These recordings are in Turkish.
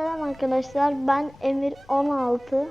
Selam arkadaşlar ben Emir 16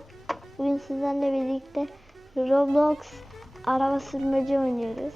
Bugün sizlerle birlikte Roblox araba sürmeci oynuyoruz.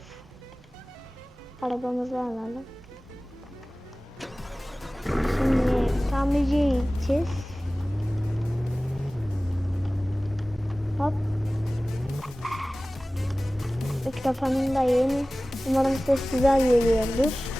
Arabamızı alalım. Şimdi tamirciye gideceğiz. Hop. Mikrofonum da yeni. Umarım ses güzel geliyordur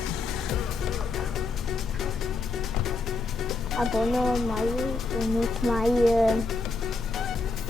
abone olmayı unutmayın.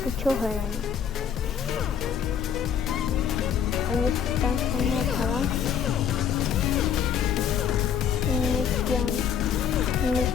Bu çok önemli. Önceden sonra falan. Unutmayın.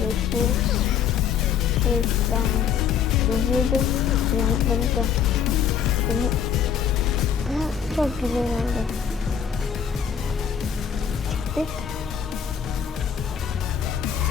Yeşil. Şeyden. Vücudum. Yanıtları da. Çok güzel oldu. Çıktık.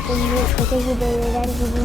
Şimdi öteki devreler gibi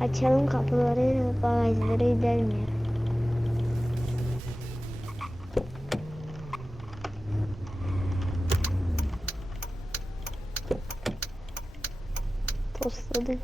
Açalım kapıları, bagajları gidelim ya. Tosladık.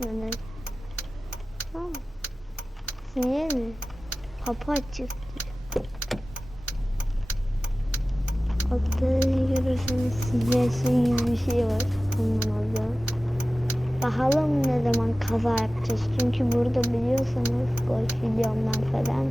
Ha. Niye mi? Kapı açık. Altta görürseniz sinyalsin gibi bir şey var. Anlamazda. Bakalım ne zaman kaza yapacağız. Çünkü burada biliyorsanız golf videomdan falan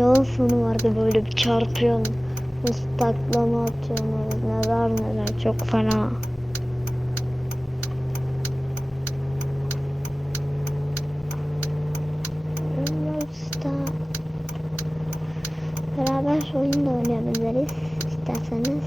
yol sonu vardı böyle bir çarpıyorsun. Istaklama atıyorsunuz. Neler neler çok fena. Beraber oyun da oynayabiliriz isterseniz.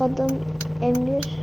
Adım Emir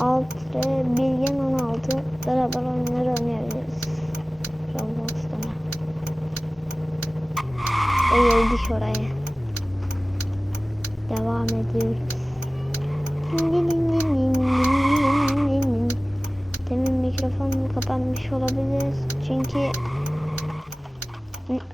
Altre Bilgen 16 beraber oyunları oynayabiliriz. Roblox'ta. Ve geldik oraya. Devam ediyoruz. Demin mikrofonum kapanmış olabilir. Çünkü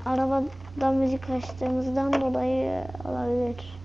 arabada müzik açtığımızdan dolayı olabilir.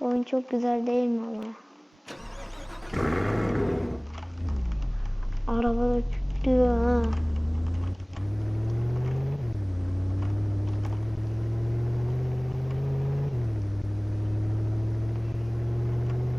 Oyun çok güzel değil mi ama? Arabada çıkıyor ha.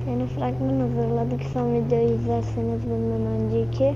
Yani fragman hazırladık son videoyu izlerseniz bundan önceki.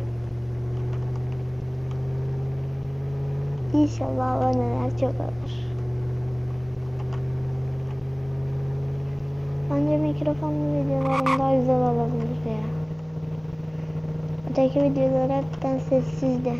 İnşallah aboneler çok olur. Bence mikrofonlu videolarım daha güzel olabilir ya. Öteki videolar hepten sessizdi.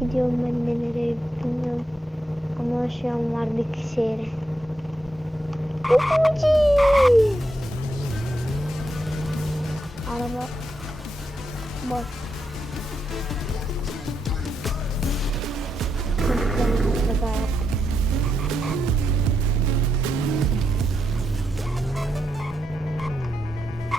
Gidiyorum ben de nereye bilmiyorum. Ama şu an var bir şehre. Uci! Araba boş.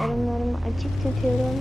Yorumlarımı açık tutuyorum.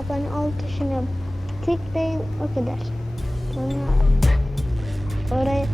Abone ol tuşuna tıklayın o kadar. Sonra oraya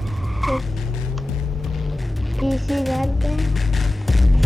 PC'lerde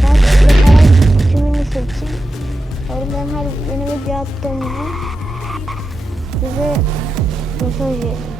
saat yaparak tümünü seçin. Oradan her yeni video attığımda size mesaj verin.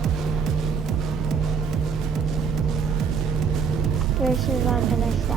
Görüşürüz arkadaşlar.